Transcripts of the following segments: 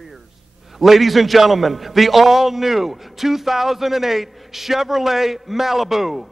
barriers. Ladies and gentlemen, the all new 2008 Chevrolet Malibu.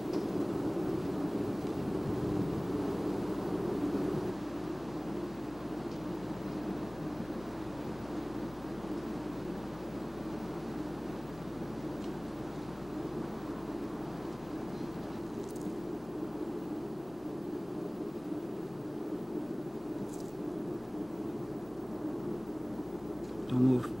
Don't move.